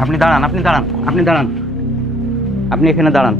দাঁড়ান, আপনি দাঁড়ান আপনি দাঁড়ান। আপনি এখানে দাঁড়ান।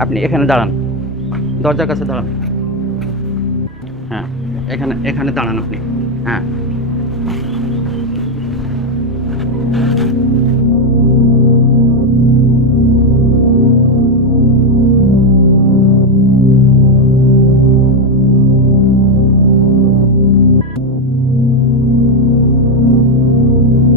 আপনি এখানে দাঁড়ান। দরজার কাছে দাঁড়ান। হ্যাঁ এখানে এখানে দাঁড়ান আপনি। হ্যাঁ।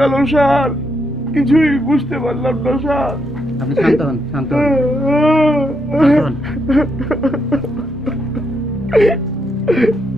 গেল স্যার। কিছুই বুঝতে পারলাম না স্যার। আপনি শান্ত হন। শান্ত হন।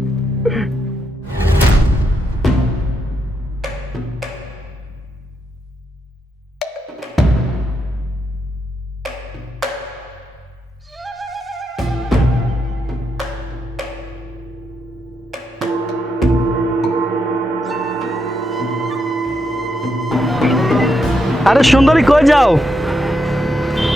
সুন্দরী কই যাও?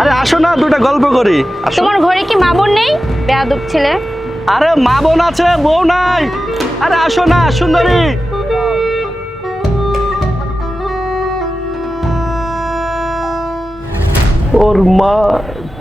আরে আসো না দুটা গল্প করি। তোমার ঘরে কি মা বোন নেই? বেয়াদব ছেলে। আরে মা বোন আছে বউ নাই। আরে আসো না সুন্দরী। ওর মা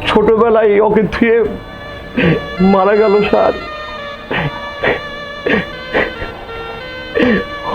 ছোটবেলায় ওকে থুয়ে মারা গেল স্যার।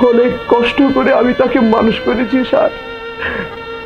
অনেক কষ্ট করে আমি তাকে মানুষ করেছি স্যার।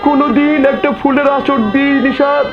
কোনোদিন একটা ফুলের আঁচড় দিইনি, স্যার।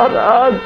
আর আজ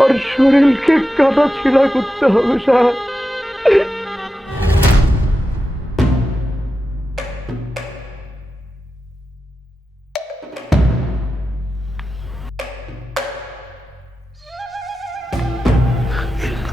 ওর শরীরকে কাটা ছিঁড়া করতে হবে, স্যার।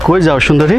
কই যাও সুন্দরী?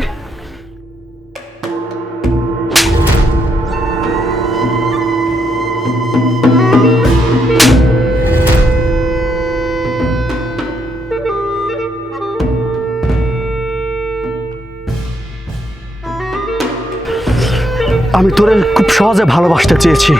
খুব সহজে ভালোবাসতে চেয়েছি।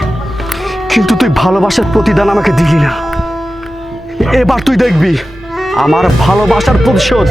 কিন্তু তুই ভালোবাসার প্রতিদান আমাকে দিলি না। এবার তুই দেখবি, আমার ভালোবাসার প্রতিশোধ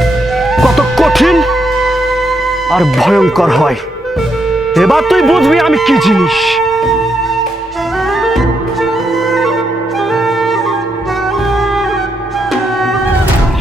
কত কঠিন আর ভয়ঙ্কর হয়। এবার তুই বুঝবি আমি কি জিনিস।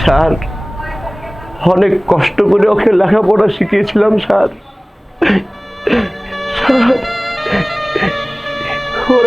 স্যার, অনেক কষ্ট করে ওকে লেখাপড়া শিখিয়েছিলাম, স্যার। স্যার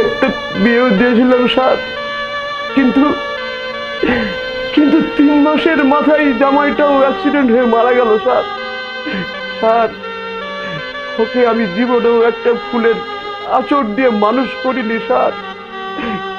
একটা বিয়েও দিয়েছিলাম কিন্তু কিন্তু তিন মাসের মাথায় জামাইটাও অ্যাক্সিডেন্ট হয়ে মারা গেল, স্যার। স্যার, ওকে আমি জীবনেও একটা ফুলের আচর দিয়ে মানুষ করিনি, স্যার।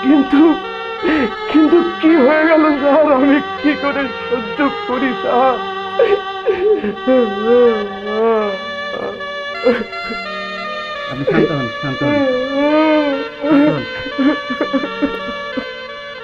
কিন্তু কিন্তু কি হয়ে গেল, স্যার? আমি কি করে সহ্য করি, স্যার? আপনি শান্ত হন শান্ত হন।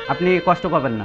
আপনি কষ্ট পাবেন না।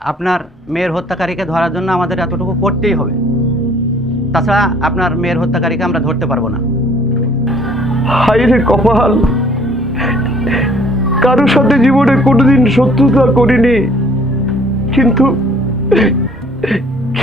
আপনার মেয়ের হত্যাকারীকে ধরার জন্য আমাদের এতটুকু করতেই হবে। তাছাড়া আপনার মেয়ের হত্যাকারীকে আমরা ধরতে পারব না। হাই কপাল। কারোর সাথে জীবনে কোনোদিন শত্রুতা করিনি। কিন্তু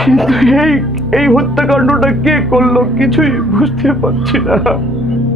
কিন্তু এই এই হত্যাকাণ্ডটা কে করল কিছুই বুঝতে পারছি না।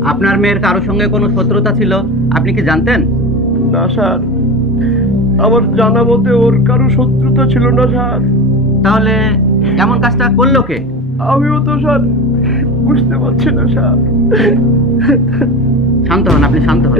আপনার মেয়ের কারও সঙ্গে কোনো শত্রুতা ছিল? আপনি কি জানতেন? না স্যার। আমার জানা মতে ওর কারও শত্রুতা ছিল না স্যার। তাহলে এমন কাজটা করল কে? আমিও তো স্যার বুঝতে পারছি না স্যার। শান্ত হন আপনি শান্ত হন।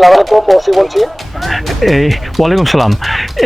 হ্যালো সালামালাইকুম বলছি। এই ওয়ালাইকুম সালাম।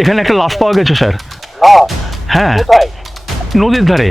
এখানে একটা লাশ পাওয়া গেছে স্যার। হ্যাঁ। হ্যাঁ। কোথায়? নদীর ধারে।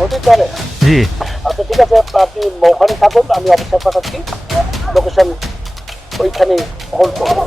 নদীর ধারে? জি। আচ্ছা ঠিক আছে আপনি ওখানে থাকুন আমি অফিসার পাঠাচ্ছি। লোকেশন ওইখানে হোল্ড করুন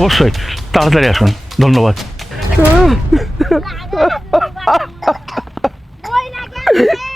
অবশ্যই। তাড়াতাড়ি আসুন। ধন্যবাদ।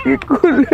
কি করে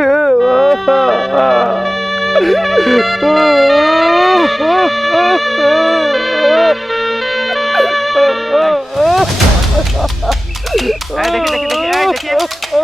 দেখি দেখি দেখি দেখি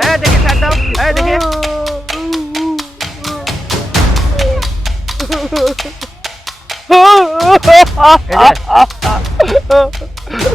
এই দাও দেখি।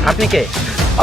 আপনি কে?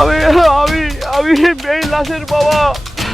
আমি আমি আমি এই লাশের বাবা।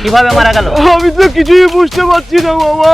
কীভাবে মারা গেল? আমি তো কিছুই বুঝতে পারছি না বাবা।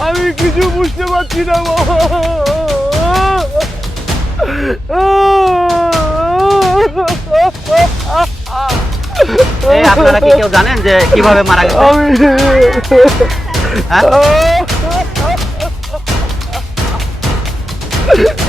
আমি কিছু বুঝতে পারছি না আপনারা কি কেউ জানেন যে কীভাবে মারা গেছে? হ্যাঁ?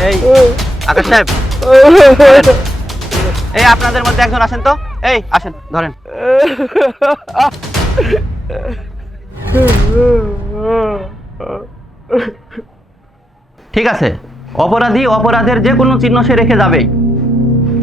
এই আকাশ সাহেব এই আপনাদের মধ্যে একজন আসেন তো? এই আসেন ধরেন। ঠিক আছে অপরাধী অপরাধের যে কোনো চিহ্ন সে রেখে যাবেই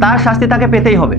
তার শাস্তি তাকে পেতেই হবে।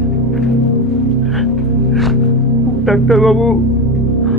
ডাক্তারবাবু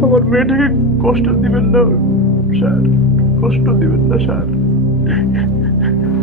আমার মেয়েটাকে কষ্ট দিবেন না স্যার। কষ্ট দিবেন না স্যার।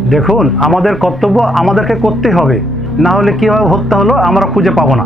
দেখুন আমাদের কর্তব্য আমাদেরকে করতে হবে। না হলে কীভাবে হত্যা হলো আমরা খুঁজে পাবো না।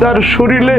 তার শরীরে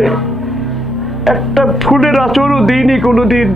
একটা ফুলের আচরও দিইনি কোনোদিন।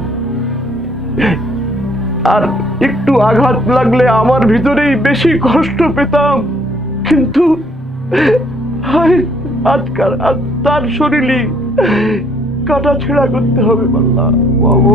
আর একটু আঘাত লাগলে আমার ভিতরেই বেশি কষ্ট পেতাম। কিন্তু আজকাল আজ তার শরীরই কাটা ছেঁড়া করতে হবে পাল্লা। বাবু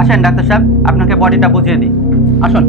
আসেন, ডাক্তার সাহেব, আপনাকে বডিটা বুঝিয়ে দিই। আসুন।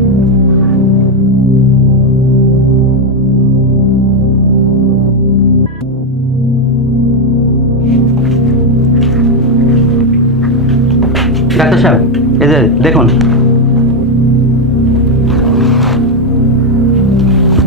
ডাক্তার সাহেব, এই যে দেখুন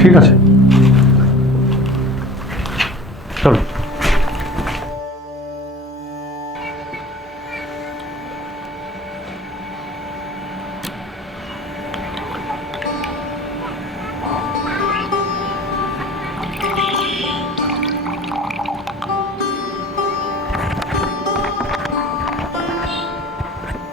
ঠিক আছে।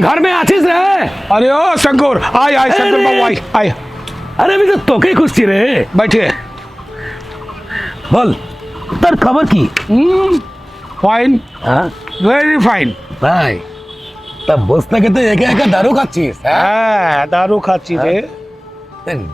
ঘর में আছিস রে আরে ও শঙ্কর আয় আয় শঙ্কর বাবু আয় আয় আরে আমি তো তোকে খুঁজছি রে बैठे বল তোর খবর কি ফাইন হ্যাঁ ভেরি ফাইন ভাই তা বস থেকে তো একা একা দারু খাচ্ছিস হ্যাঁ দারু খাচ্ছি রে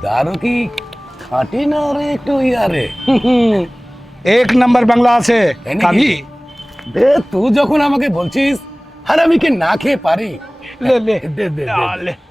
দারু কি খাটি না রে একটু ইয়ারে এক নাম্বার বাংলা আছে কাবি দে তুই যখন আমাকে বলছিস আর আমি কি না খেয়ে পারি লে লে দে দে দে, আ, দে ले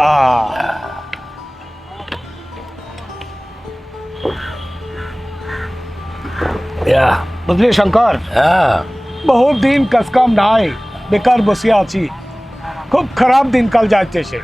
आ। ইয়া, বুঝলি শঙ্কর হ্যাঁ বহুত দিন কাজকাম নাই বেকার বসে আছি খুব খারাপ দিনকাল যাইতেছে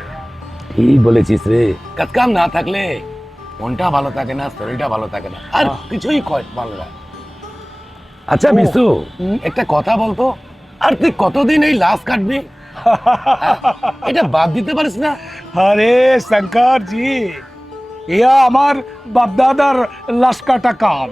ঠিক বলেছিস রে কাজ কাম না থাকলে মনটা ভালো থাকে না শরীরটা ভালো থাকে না আর আহ। কিছুই কয় ভালো না আচ্ছা বিশু একটা কথা বলতো? আর তুই কতদিন এই লাশ কাটবি? হ্যাঁ? এটা বাদ দিতে পারিস না? আরে শঙ্কর জি ইয়া আমার বাপদাদার লাশ কাটা কাম।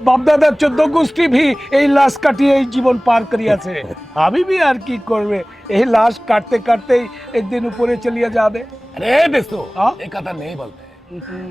বাপদাদার চোদ্দ গোষ্ঠী ভি এই লাশ কাটিয়ে এই জীবন পার করিয়াছে। আমি বি আর কি করবে? এই লাশ কাটতে কাটতেই একদিন উপরে চলিয়া যাবে। আরে বিশু আহ? এই কথা নেই বলতে।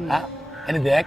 হ্যাঁ আরে দেখ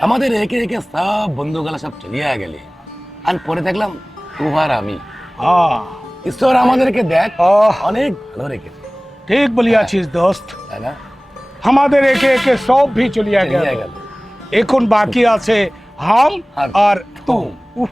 আমাদের একে একে সব বন্ধুগুলা সব চলিয়া গেলে আর পরে দেখলাম তুই আর আমি। হ্যাঁ। ঈশ্বর আমাদেরকে দেখ অনেক ভালো রেখেছে ঠিক বলিয়াছিস দোস্ত। না? আমাদের একে একে সব ভি চলিয়া গেল। এখন বাকি আছে হাম আর- তুম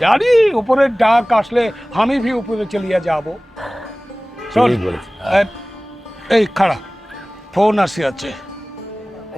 জানি উপরের ডাক আসলে আমি ভি উপরে চলিয়া যাব। ঠিক এই খাড়া ফোন আসি আছে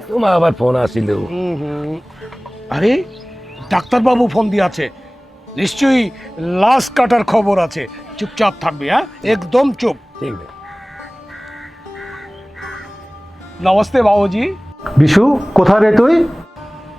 তোমার আবার ফোন আসিল। আরে ডাক্তারবাবু ফোন দিয়েছে। নিশ্চয়ই লাশ কাটার খবর আছে। চুপচাপ থাকবি হ্যাঁ? একদম চুপ। ঠিক। নমস্তে বাবুজি। বিশু কোথায় রে তুই?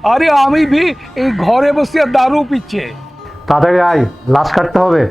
আরে আমি ভি এই ঘরে বসে দারু পিচ্ছে। তাড়াতাড়ি আয় লাশ কাটতে হবে।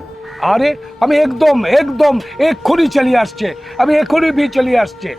আরে আমি একদম একদম এক্ষুনি চলিয়ে আসছে। আমি এক্ষুনি ভি চলে আসছে।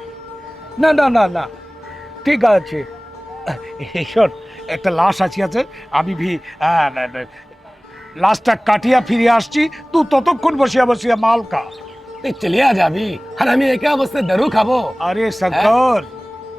না না না না। ঠিক আছে। শোন একটা লাশ আছে আছে। আমি ভি লাশটা কাটিয়া ফিরে আসছি তুই ততক্ষণ বসিয়া বসিয়া মাল খা। তুই চলিয়া যাবি আর আমি একা অবস্থায় দারু খাব। আরে শঙ্কর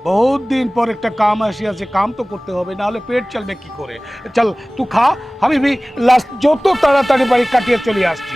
বহুত দিন পর একটা কাম আসিয়াছে কাম তো করতে হবে নাহলে পেট চলবে কি করে? চল তুই খা আমি ভি লাস্ট যত তাড়াতাড়ি বাড়ি কাটিয়ে চলে আসছি।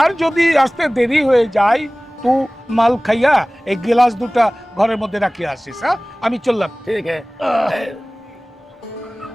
আর যদি আসতে দেরি হয়ে যায় তুই মাল খাইয়া এই গিলাস দুটা ঘরের মধ্যে রাখিয়া আসিস হ্যাঁ? আমি চললাম। ঠিক আছে।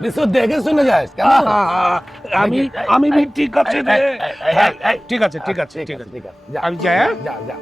দেখে শুনে যাস আমি আমি ঠিক আছে হ্যাঁ, ঠিক আছে ঠিক আছে ঠিক আছে। ঠিক আছে আমি যাই হ্যাঁ? যা যা।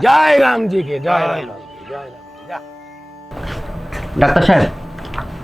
জয় রামজি কে জয় রাম ডাক্তার সাহেব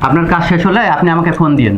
আপনার কাজ শেষ হলে আপনি আমাকে ফোন দিয়েন।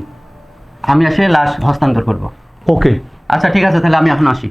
আমি এসে লাশ হস্তান্তর করব। ওকে। আচ্ছা ঠিক আছে তাহলে আমি এখন আসি।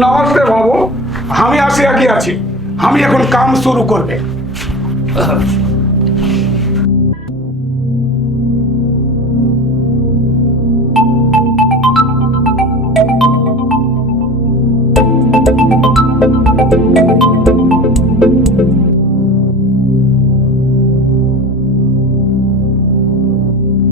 নমস্তে বাবু আমি আসিয়া কি আছি? আমি এখন কাম শুরু করবে।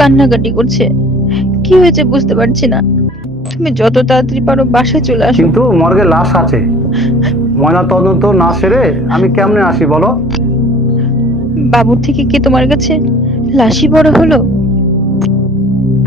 কান্নাকাটি করছে। কি হয়েছে বুঝতে পারছি না। তুমি যত তাড়াতাড়ি পারো বাসায় চলে আসো। কিন্তু মর্গে লাশ আছে। ময়না তদন্ত না সেরে আমি কেমনে আসি বলো? বাবুর থেকে কি তোমার কাছে লাশি বড় হলো?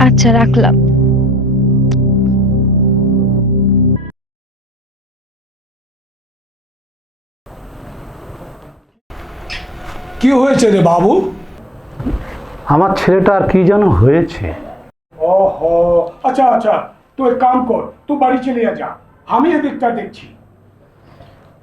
আচ্ছা রাখলাম। কি হয়েছে রে বাবু? আমার ছেলেটা আর কি যেন হয়েছে? ওহো আচ্ছা আচ্ছা তুই এক কাম কর তুই বাড়ি চলে যা আমি এদিকটা দেখছি।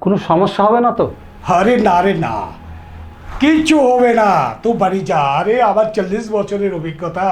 কোনো সমস্যা হবে না তো? আরে না রে না কিচ্ছু হবে না তুই বাড়ি যা আরে আবার চল্লিশ বছরের অভিজ্ঞতা।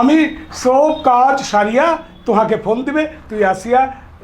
আমি সব কাজ সারিয়া তোহাকে ফোন দিবে তুই আসিয়া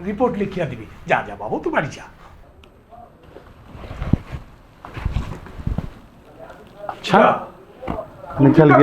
রিপোর্ট লিখিয়া দিবি। যা যা বাবু তুই বাড়ি যা। আচ্ছা। আমি তাহলে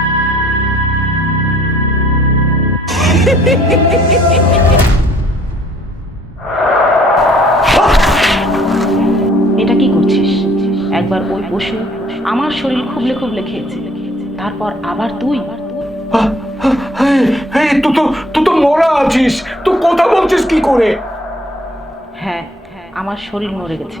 মরে গেছে।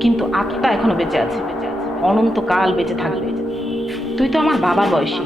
কিন্তু আত্মা এখনও বেঁচে আছে। অনন্তকাল বেঁচে থাকবে। তুই তো আমার বাবার বয়সী।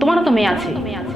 তোমারও তো মেয়ে আছে।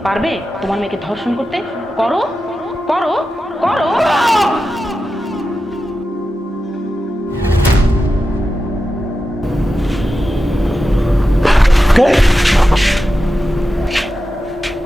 পারবে তোমার মেয়েকে ধর্ষণ করতে? করো। করো। করো।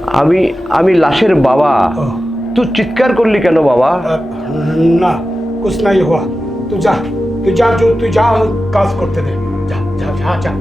আমি আমি লাশের বাবা। তুই চিৎকার করলি কেন বাবা? না কুছ নাই হওয়া। तू जा तू जा जो तू जा कास करते दे। जा जा जा जा।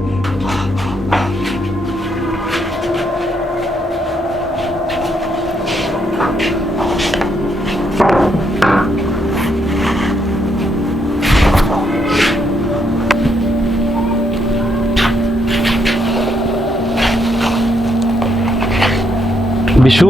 Vishu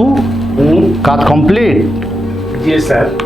car complete yes sir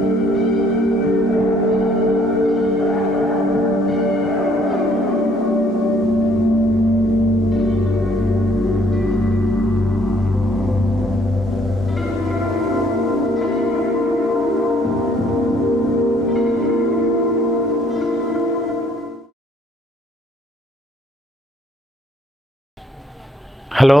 hello?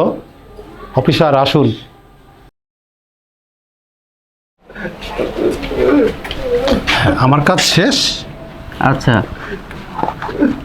Officer আসুন। আমার কাজ শেষ? আচ্ছা।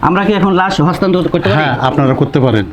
আমরা কি এখন লাশ হস্তান্তর করতে পারি? হ্যাঁ আপনারা করতে পারেন।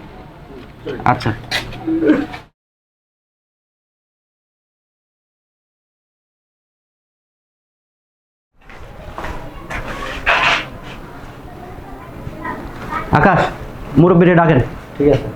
আচ্ছা। আকাশ মুরব্বীরে ডাকেন। ঠিক আছে।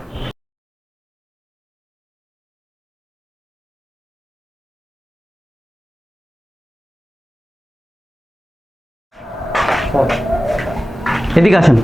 এদিকে আসেন।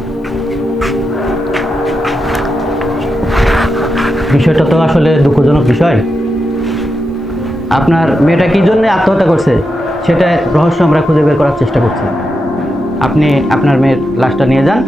বিষয়টা তো আসলে দুঃখজনক বিষয়। আপনার মেয়েটা কি জন্য আত্মহত্যা করছে? সেটা রহস্য আমরা খুঁজে বের করার চেষ্টা করছি। আপনি আপনার মেয়ের লাশটা নিয়ে যান,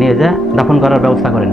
নিয়ে যা, দাফন করার ব্যবস্থা করেন।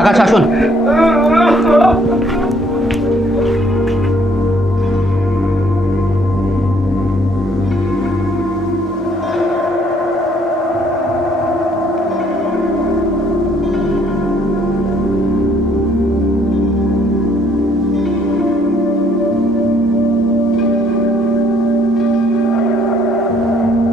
আকাশ, আসুন।